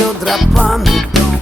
podrapany dom.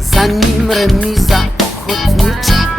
Za nim remiza ochotnicza.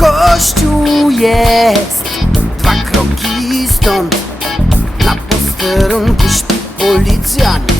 Kościół jest dwa kroki stąd. Na posterunku śpi policjant.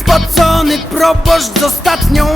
Spocony proboszcz z ostatnią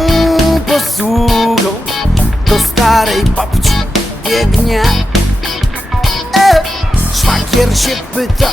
posługą. Do starej babci biegnie. E, Szwagier się pyta,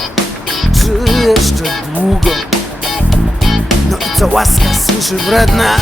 co łaska słyszy wredne.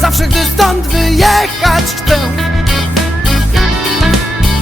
Zawsze gdy stąd wyjechać chcę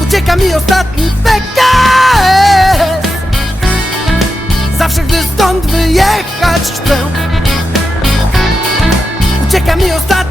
Ucieka mi ostatni PKS Zawsze gdy stąd wyjechać chcę Ucieka mi ostatni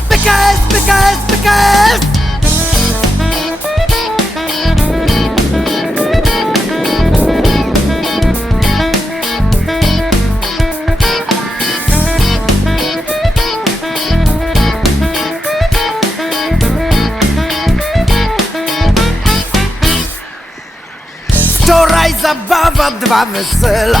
Wczoraj zabawa, dwa wesela.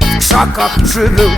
W krzakach przybył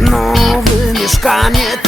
nowy mieszkaniec.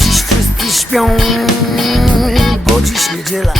Dziś wszyscy śpią, bo dziś niedziela.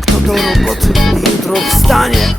Kto do roboty jutro wstanie?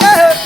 Yeah!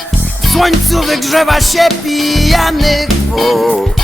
W słońcu wygrzewa się pijanych dwóch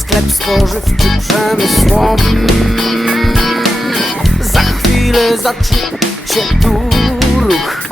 Sklep spożywczy przemysłowy. Za chwilę zacznie się tu ruch.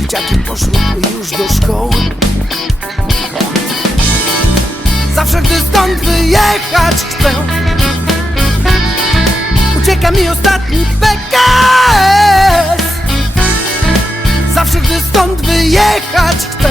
Dzieciaki poszły już do szkoły. Zawsze gdy stąd wyjechać chcę Ucieka mi ostatni PKS Zawsze gdy stąd wyjechać chcę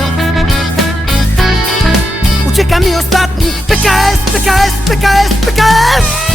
Ucieka mi ostatni PKS, PKS, PKS, PKS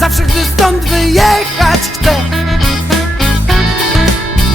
Zawsze gdy stąd wyjechać chcę.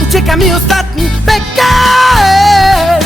Ucieka mi ostatni PKS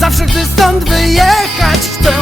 Zawsze gdy stąd wyjechać chcę.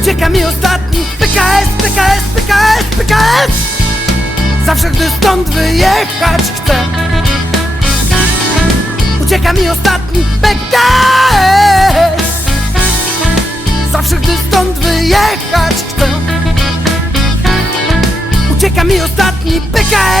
Ucieka mi ostatni PKS, PKS, PKS, PKS Zawsze gdy stąd wyjechać chcę. Ucieka mi ostatni PKS Zawsze gdy stąd wyjechać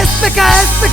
Ucieka mi